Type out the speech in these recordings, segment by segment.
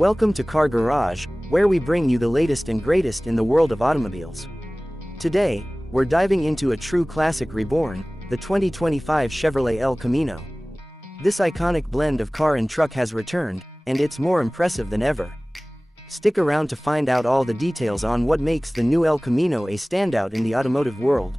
Welcome to Car Garage, where we bring you the latest and greatest in the world of automobiles. Today, we're diving into a true classic reborn, the 2025 Chevrolet El Camino. This iconic blend of car and truck has returned, and it's more impressive than ever. Stick around to find out all the details on what makes the new El Camino a standout in the automotive world.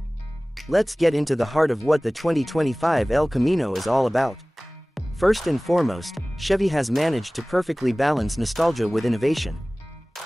Let's get into the heart of what the 2025 El Camino is all about. First and foremost, Chevy has managed to perfectly balance nostalgia with innovation.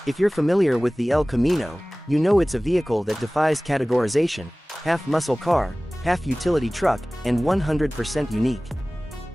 If you're familiar with the El Camino, you know it's a vehicle that defies categorization, half muscle car, half utility truck, and 100% unique.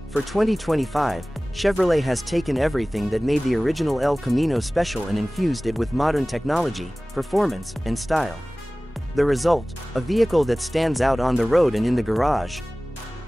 For 2025, Chevrolet has taken everything that made the original El Camino special and infused it with modern technology, performance, and style. The result, a vehicle that stands out on the road and in the garage.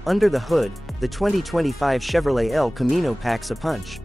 Under the hood, the 2025 Chevrolet El Camino packs a punch.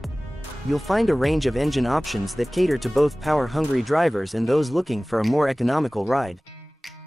You'll find a range of engine options that cater to both power-hungry drivers and those looking for a more economical ride.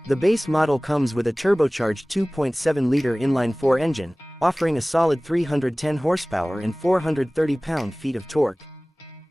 The base model comes with a turbocharged 2.7-liter inline-4 engine, offering a solid 310 horsepower and 430 pound-feet of torque.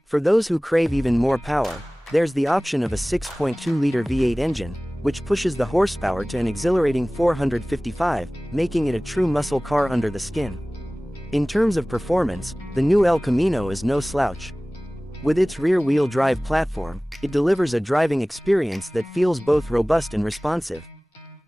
For those who crave even more power, there's the option of a 6.2-liter V8 engine, which pushes the horsepower to an exhilarating 455, making it a true muscle car under the skin. In terms of performance, the new El Camino is no slouch. With its rear-wheel drive platform, it delivers a driving experience that feels both robust and responsive.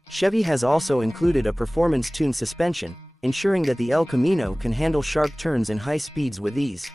Chevy has also included a performance-tuned suspension, ensuring that the El Camino can handle sharp turns and high speeds with ease.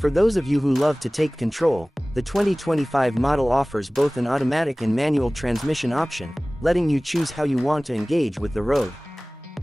For those of you who love to take control, the 2025 model offers both an automatic and manual transmission option, letting you choose how you want to engage with the road.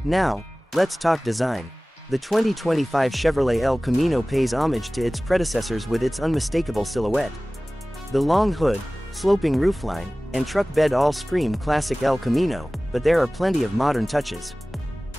Now, let's talk design. The 2025 Chevrolet El Camino pays homage to its predecessors with its unmistakable silhouette. The long hood, sloping roofline, and truck bed all scream classic El Camino, but there are plenty of modern touches.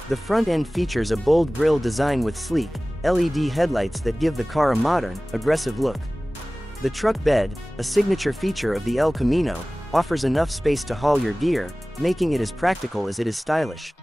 The front end features a bold grille design with sleek, LED headlights that give the car a modern, aggressive look. The truck bed, a signature feature of the El Camino, offers enough space to haul your gear, making it as practical as it is stylish.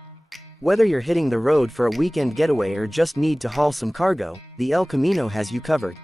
Whether you're hitting the road for a weekend getaway or just need to haul some cargo, the El Camino has you covered.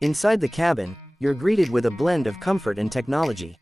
Inside the cabin, you're greeted with a blend of comfort and technology.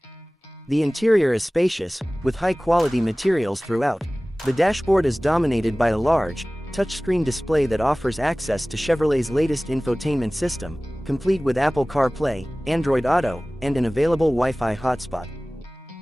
The interior is spacious, with high-quality materials throughout. The dashboard is dominated by a large, touchscreen display that offers access to Chevrolet's latest infotainment system, complete with Apple CarPlay, Android Auto, and an available Wi-Fi hotspot.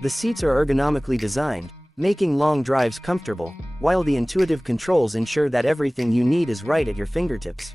The seats are ergonomically designed, making long drives comfortable, while the intuitive controls ensure that everything you need is right at your fingertips.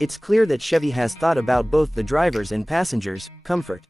It's clear that Chevy has thought about both the drivers and passengers' comfort.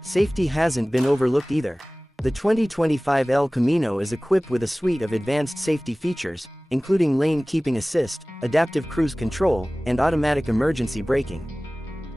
Safety hasn't been overlooked either. The 2025 El Camino is equipped with a suite of advanced safety features, including lane keeping assist, adaptive cruise control, and automatic emergency braking.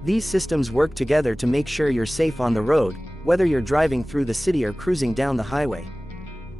These systems work together to make sure you're safe on the road, whether you're driving through the city or cruising down the highway.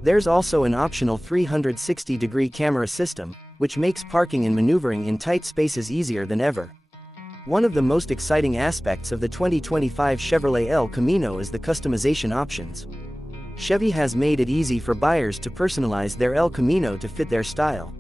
There's also an optional 360-degree camera system, which makes parking and maneuvering in tight spaces easier than ever. One of the most exciting aspects of the 2025 Chevrolet El Camino is the customization options. Chevy has made it easy for buyers to personalize their El Camino to fit their style.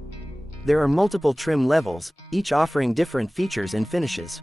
There are multiple trim levels, each offering different features and finishes.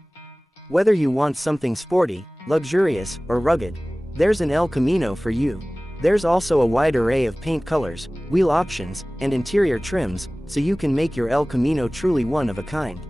Whether you want something sporty, luxurious, or rugged, there's an El Camino for you. There's also a wide array of paint colors, wheel options, and interior trims, so you can make your El Camino truly one of a kind.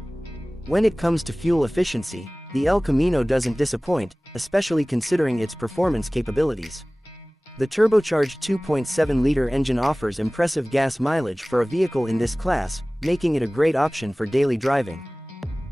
When it comes to fuel efficiency, the El Camino doesn't disappoint, especially considering its performance capabilities. The turbocharged 2.7-liter engine offers impressive gas mileage for a vehicle in this class, making it a great option for daily driving.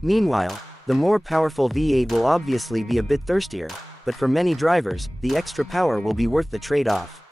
Meanwhile, the more powerful V8 will obviously be a bit thirstier, but for many drivers, the extra power will be worth the trade-off.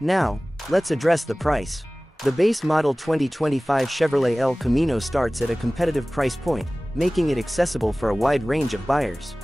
Now, let's address the price. The base model 2025 Chevrolet El Camino starts at a competitive price point, making it accessible for a wide range of buyers.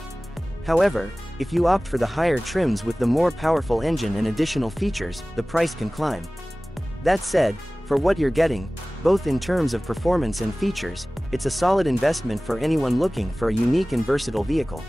However, if you opt for the higher trims with the more powerful engine and additional features, the price can climb. That said, for what you're getting, both in terms of performance and features, it's a solid investment for anyone looking for a unique and versatile vehicle.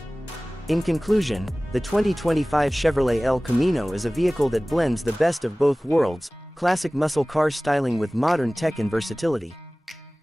In conclusion, the 2025 Chevrolet El Camino is a vehicle that blends the best of both worlds, classic muscle car styling with modern tech and versatility.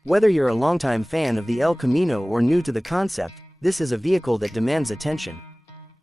Whether you're a longtime fan of the El Camino or new to the concept, this is a vehicle that demands attention.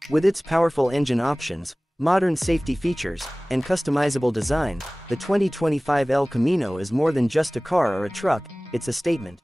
With its powerful engine options, modern safety features, and customizable design, the 2025 El Camino is more than just a car or a truck, it's a statement.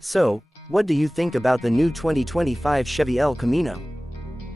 So, what do you think about the new 2025 Chevy El Camino?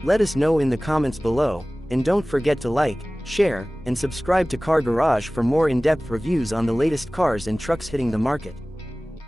Let us know in the comments below, and don't forget to like, share, and subscribe to Car Garage for more in-depth reviews on the latest cars and trucks hitting the market.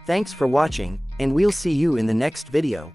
Thanks for watching, and we'll see you in the next video.